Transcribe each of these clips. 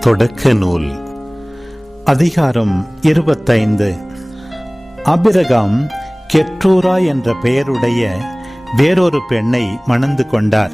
தொடக்க நூல். அதிகாரம் இருபத்தைந்து. அபிரகாம் கெற்றூரா என்ற பெயருடைய வேறொரு பெண்ணை மணந்து கொண்டார்.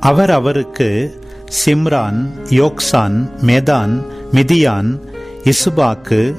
அவர் அவருக்கு சிம்ரான் யோக்சான் மேதான் மிதியான் இசுபாக்கு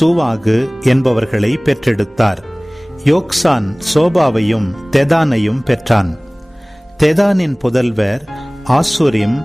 சூவாகு என்பவர்களை பெற்றெடுத்தார். யோக்சான் சோபாவையும் தெதானையும் பெற்றான். தெதானின் புதல்வர் ஆசுரிம்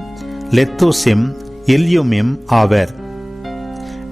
லெத்தூசிம் இல்யுமிம் ஆவர்.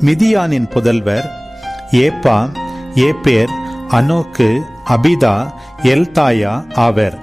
மிதியானின் புதல்வர் ஏப்பா ஏப்பேர் அனோக்கு அபிதா எல்தாயா ஆவர்.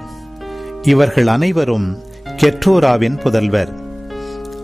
இவர்கள் அனைவரும் கெற்றூராவின் புதல்வர்.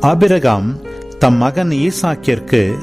ஆபிரகாம் தம் மகன் ஈசாக்கிற்கு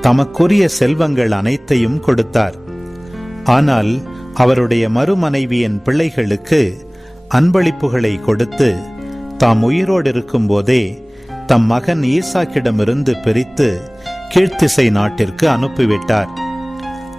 தமக்குரிய செல்வங்கள் அனைத்தையும் கொடுத்தார். ஆனால் அவருடைய மறுமனைவியின் பிள்ளைகளுக்கு அன்பளிப்புகளை கொடுத்து தாம் உயிரோடு இருக்கும்போதே தம் மகன் ஈசாக்கிடமிருந்து பிரித்து கீழ்த்திசை நாட்டிற்கு அனுப்பிவிட்டார்.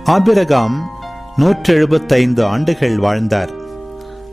ஆபிரகாம் நூற்றி எழுபத்தைந்து ஆண்டுகள் வாழ்ந்தார்.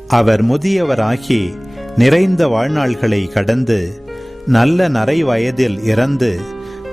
அவர் முதியவராகி நிறைந்த வாழ்நாள்களை கடந்து நல்ல நரை வயதில் இறந்து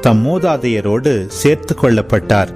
தம் மூதாதையரோடு சேர்த்து கொள்ளப்பட்டார்.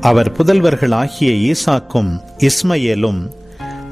அவர் புதல்வர்களாகிய ஈசாக்கும் இஸ்மயேலும்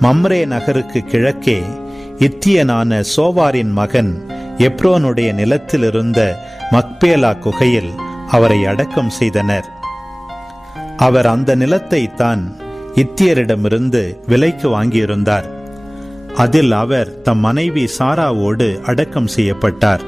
மம்ரே நகருக்கு கிழக்கே இத்தியனான சோவாரின் மகன் எப்ரோனுடைய நிலத்தில் இருந்த மக்பேலா குகையில் அவரை அடக்கம் செய்தனர். அவர் அந்த நிலத்தை தான் இத்தியரிடமிருந்து விலைக்கு வாங்கியிருந்தார். அதில் அவர் தம் மனைவி சாராவோடு அடக்கம் செய்யப்பட்டார்.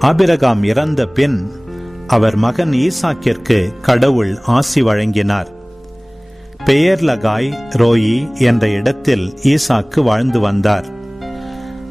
ஆபிரகாம் இறந்த பின் அவர் மகன் ஈசாக்கிற்கு கடவுள் ஆசி வழங்கினார். பெயர்லகாய் ரோயி என்ற இடத்தில் ஈசாக்கு வாழ்ந்து வந்தார்.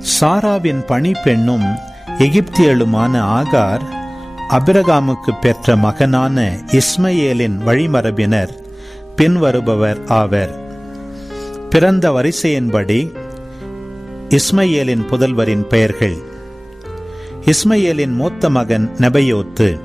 சாராவின் பணிப்பெண்ணும் எகிப்தியலுமான ஆகார் அபிரகாமுக்கு பெற்ற மகனான இஸ்மையேலின் வழிமரபினர் பின்வருபவர் ஆவர். பிறந்த வரிசையின்படி இஸ்மையேலின் புதல்வரின் பெயர்கள் இஸ்மையேலின் மூத்த மகன் Nebaioth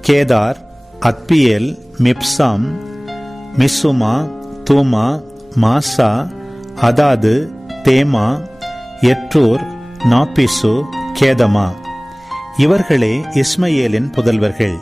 Kedar Adbeel Mibsam Mishma Dumah Massa Hadad Tema எற்றூர் நாபிசு கேதமா. இவர்களே இஸ்மையேலின் புதல்வர்கள்.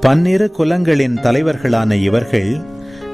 பன்னிரு குலங்களின் தலைவர்களான இவர்கள்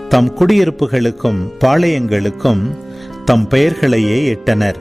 தம் குடியிருப்புகளுக்கும் பாளையங்களுக்கும் தம் பெயர்களையே இட்டனர்.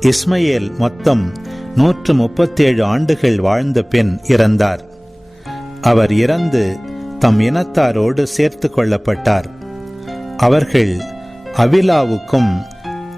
இஸ்மையேல் மொத்தம் நூற்று முப்பத்தேழு ஆண்டுகள் வாழ்ந்த பின் இறந்தார். அவர் இறந்து தம் இனத்தாரோடு சேர்த்து கொள்ளப்பட்டார். அவர்கள் அவிலாவுக்கும்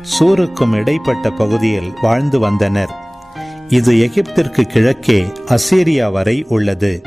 சூருக்கும் இடைப்பட்ட பகுதியில் வாழ்ந்து வந்தனர். இது எகிப்திற்கு கிழக்கே அசீரியா வரை உள்ளது.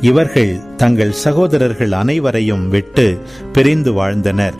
இவர்கள் தங்கள் சகோதரர்கள் அனைவரையும் விட்டு பிரிந்து வாழ்ந்தனர்.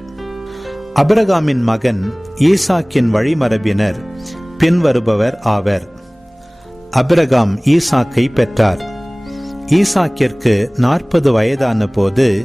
அபிரகாமின் மகன் ஈசாக்கின் வழிமரபினர் பின்வருபவர் ஆவர். அபிரகாம் ஈசாக்கை பெற்றார். ஈசாக்கிற்கு நாற்பது வயதான போது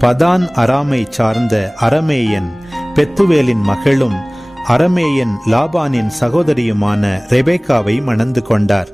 பதான் அராமை சார்ந்த அரமேயன் பெத்துவேலின் மகளும் அரமேயன் லாபானின் சகோதரியுமான ரெபேக்காவை மணந்து கொண்டார்.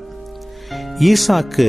ஈசாக்கு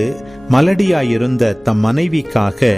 மலடியாயிருந்த தம் மனைவிக்காக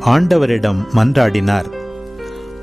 ஆண்டவரிடம் மன்றாடினார்.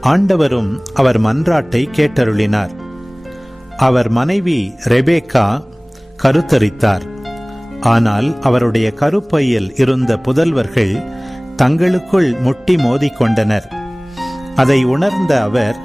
ஆண்டவரும் அவர் மன்றாட்டை கேட்டருளினார். அவர் மனைவி ரெபேக்கா கருத்தரித்தார். ஆனால் அவருடைய கருப்பையில் இருந்த புதல்வர்கள் தங்களுக்குள் முட்டி மோதிக்கொண்டனர். அதை உணர்ந்த அவர்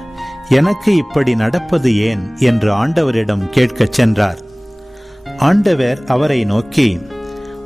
எனக்கு இப்படி நடப்பது ஏன் என்று ஆண்டவரிடம் கேட்கச் சென்றார். ஆண்டவர் அவரை நோக்கி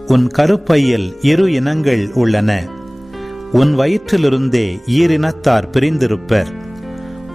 உன் கருப்பையில் இரு இனங்கள் உள்ளன. உன் வயிற்றிலிருந்தே ஈரினத்தார் பிரிந்திருப்பர்.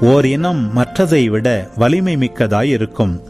ஓர் இனம் மற்றதை விட வலிமை மிக்கதாயிருக்கும்.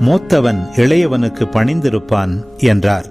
மூத்தவன் இளையவனுக்கு பணிந்திருப்பான் என்றார்.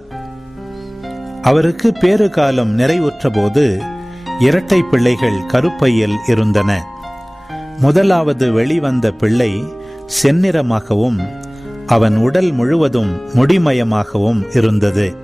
அவருக்கு பேறு காலம் நிறைவுற்றபோது இரட்டை பிள்ளைகள் கருப்பையில் இருந்தன. முதலாவது வெளிவந்த பிள்ளை செந்நிறமாகவும் அவன் உடல் முழுவதும் முடிமயமாகவும் இருந்தது.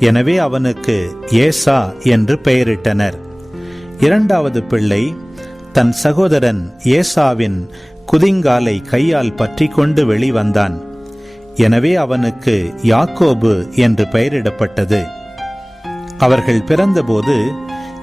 எனவே அவனுக்கு ஏசா என்று பெயரிட்டனர். இரண்டாவது பிள்ளை தன் சகோதரன் ஏசாவின் குதிங்காலை கையால் பற்றி கொண்டு வெளிவந்தான். எனவே அவனுக்கு யாக்கோபு என்று பெயரிடப்பட்டது. அவர்கள் பிறந்தபோது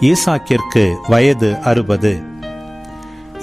ஈசாக்கிற்கு வயது அறுபது.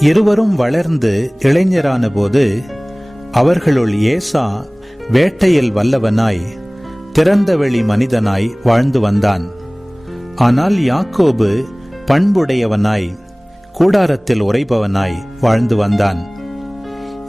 இருவரும் வளர்ந்து இளைஞரான போது அவர்களுள் ஏசா வேட்டையில் வல்லவனாய் திறந்தவெளி மனிதனாய் வாழ்ந்து வந்தான். ஆனால் யாக்கோபு பண்புடையவனாய் கூடாரத்தில் உறைபவனாய் வாழ்ந்து வந்தான்.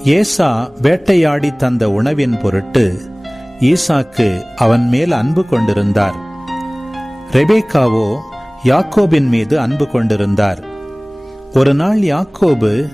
ஏசா வேட்டையாடி தந்த உணவின் பொருட்டு ஈசாக்கு அவன் மேல் அன்பு கொண்டிருந்தார். ரெபேக்காவோ யாக்கோபின் மீது அன்பு கொண்டிருந்தார். ஒரு நாள் யாக்கோபு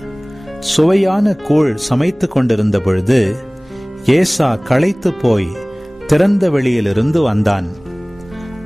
சுவையான கூழ் சமைத்து கொண்டிருந்த பொழுது ஏசா களைத்து போய் திறந்த வெளியிலிருந்து வந்தான்.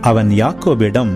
அவன் யாக்கோபிடம்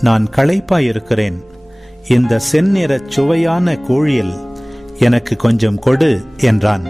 நான் களைப்பாயிருக்கிறேன். இந்த செந்நிறச் சுவையான கூழில் எனக்கு கொஞ்சம் கொடு என்றான்.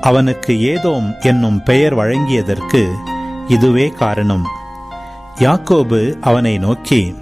அவனுக்கு ஏதோம் என்னும் பெயர் வழங்கியதற்கு இதுவே காரணம். யாக்கோபு அவனை நோக்கி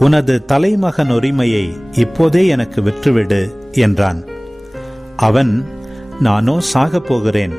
உனது தலைமகன் உரிமையை இப்போதே எனக்கு விற்றுவிடு என்றான். அவன் நானோ சாகப் போகிறேன்.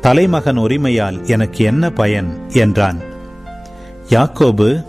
தலைமகன் உரிமையால் எனக்கு என்ன பயன்? என்றான். யாக்கோபு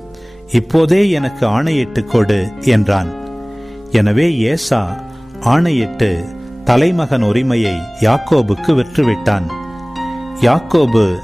இப்போதே எனக்கு ஆணையிட்டு கொடு என்றான். எனவே ஏசா ஆணையிட்டு தலைமகன் உரிமையை யாக்கோபுக்கு விற்றுவிட்டான். யாக்கோபு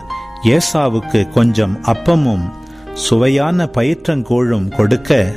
ஏசாவுக்கு கொஞ்சம் அப்பமும் சுவையான பயிற்றங்கோழும் கொடுக்க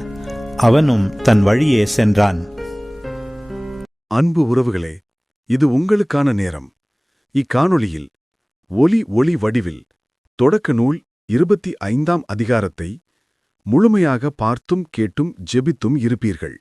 அவனும் தன் வழியே சென்றான். அன்பு உறவுகளே இது உங்களுக்கான நேரம். இக்காணொளியில் ஒலி ஒளி வடிவில் தொடக்க நூல் இருபத்தி ஐந்தாம் அதிகாரத்தை முழுமையாக பார்த்தும் கேட்டும் ஜெபித்தும் இருப்பீர்கள்.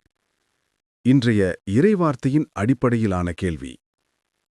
இன்றைய இறைவார்த்தையின் அடிப்படையிலான கேள்வி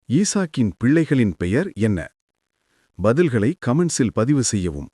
ஈசாக்கின் பிள்ளைகளின் பெயர் என்ன? பதில்களை கமெண்ட்ஸில் பதிவு செய்யவும்.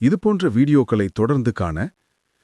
இதுபோன்ற வீடியோக்களை தொடர்ந்து காண